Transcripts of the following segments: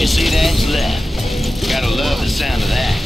You see that? Left. Gotta love the sound of that.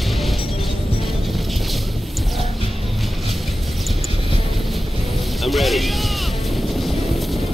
I'm ready.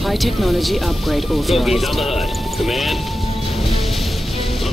High technology upgrade Boogies on the HUD. Command?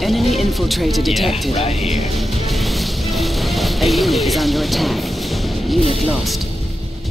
Enemy infiltrator detected. Yeah, right here. A unit is under attack. Unit lost.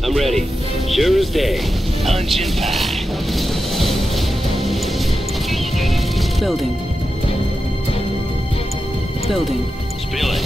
I'm ready. Sure as day. Punch and pie. Building. Building. Spill it.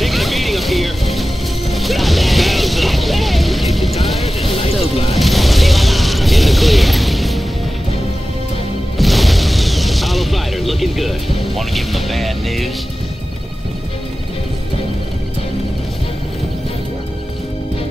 Taking a beating up here. Bounce up. Kick the tires and light the Building. In the clear. Apollo fighter looking good. Wanna give them the bad news?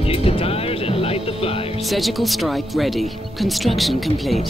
Kick the tires and light the fires. Surgical strike ready. Construction complete.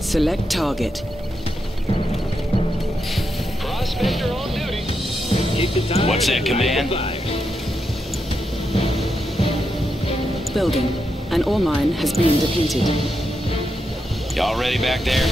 Select target. What's that and light command? the fires. Building. An ore mine has been depleted. Y'all ready back there?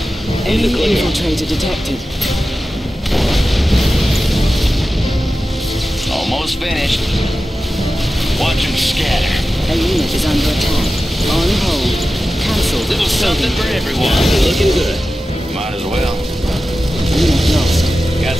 Enemy clear. infiltrator detected. Almost finished. Watch them scatter. A unit is under attack. On hold. Cancelled. Little something for everyone. Looking good. Might as well.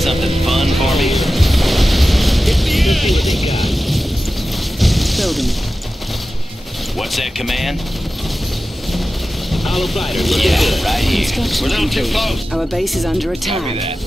Unit lost. Got something fun for me? Let's see what they got. Building. What's that command? Apollo fighter looking Yeah, good. right here. Construction We're a little too close. Our base is under Copy attack. that.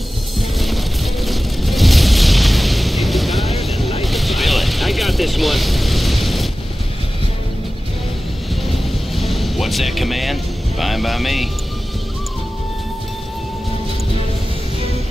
Kick the tires and light the Spill it. I got this one. What's that command? Fine by me.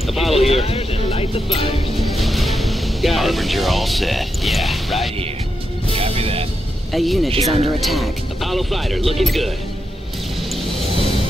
Apollo here. And light the fires. Got it. Harbinger all set. Yeah, right here. Copy that. A unit is under attack. Apollo fighter looking good.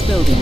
Building.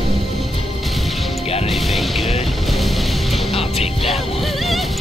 Got anything good? I'll take that one.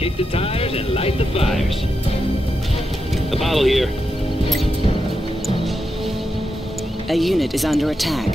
Kick the tires and light the fires. Apollo here. A unit is under attack.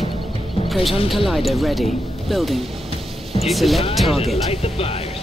Proton collider ready. Building. Kick Select the target. and light the fires.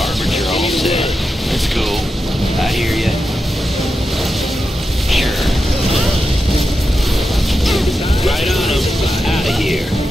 Harbinger all set. Let's go. I hear ya. Sure. Right on them. Out of here.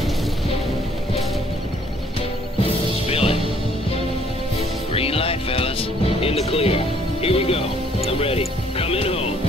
In the clear. Here we go. I'm ready. Coming home.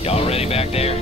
Y'all ready back there?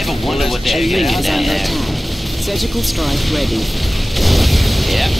Ever wonder what A they're unit is down there? Surgical strike ready. Yep.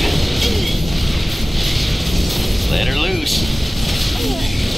Let her loose.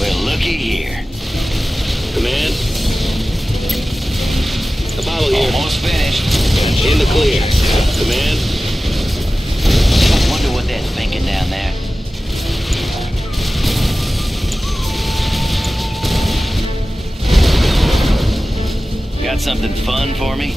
Well, looky here. In the clear. Command. I wonder what they're thinking down there. Got something fun for me?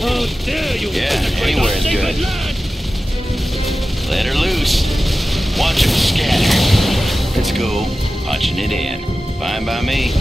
Oh, dare you! Yeah, anywhere is good. Let her loose. Watch them scatter. Let's go. Punching it in. Fine by me.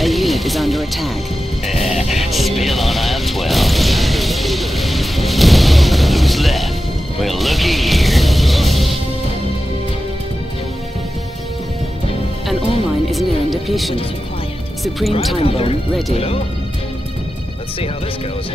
A unit is under attack. Spill on aisle 12. Who's left? Well, looky here. An ore mine is nearing depletion. Supreme time bomb ready. Hello? Let's see how this goes.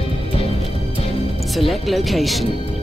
Select location.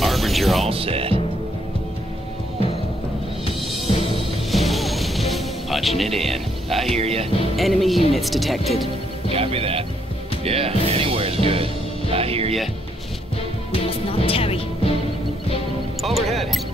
Harbinger all set. Punching it in. I hear ya. Enemy units detected. Copy that. Yeah, anywhere is good. I hear ya. We must not tarry. Overhead.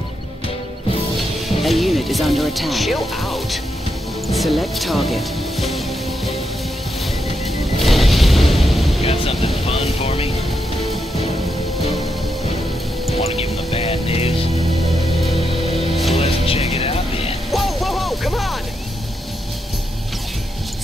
A unit is under attack. Chill out. Select target.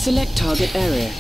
Select target area.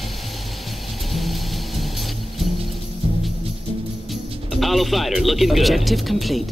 Apollo fighter, looking good. Objective complete.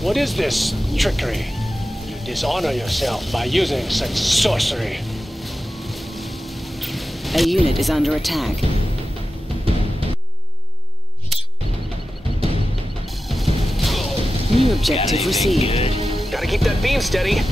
What is this trickery? You dishonor yourself by using such sorcery. A unit is under attack. New objective anything received. good? Gotta keep that beam steady.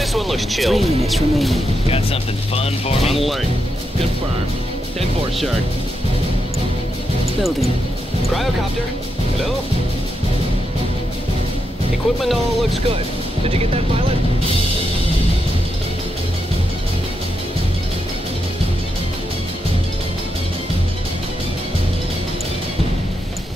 This one looks Three chill. minutes remaining. Got something fun for On me? alert. Confirm. 10-4, sir. Building. Cryocopter. Hello? Equipment all looks good. Did you get that, pilot?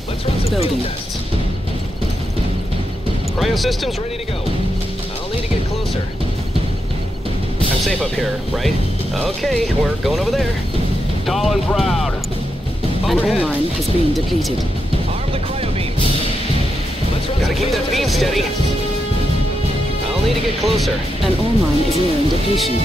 Let's run some Building. field tests. Cryo systems ready to go. I'll need to get closer. I'm safe up here, right? Okay, we're going over there. Tall and proud. An ore Overhead. mine has been depleted. Arm the cryo beam. Let's run Gotta keep that beam steady. I'll need to get closer. An ore mine is nearing depletion.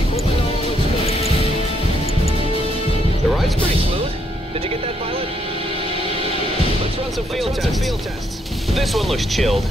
Equipment all looks good. The ride's pretty smooth. Did you get that, pilot? Let's run some field tests. field tests. This one looks chilled.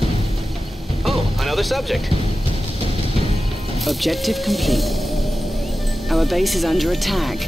Oh, another subject. Objective complete. Our base is under attack.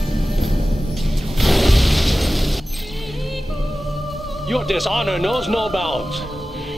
Your dishonor knows no bounds.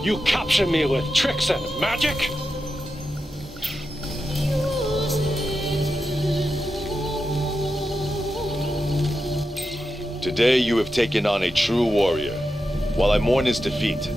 You capture me with tricks and magic? Today you have taken on a true warrior. While I mourn his defeat,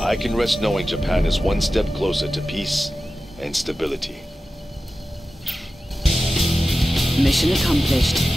I can rest knowing Japan is one step closer to peace and stability. Mission accomplished.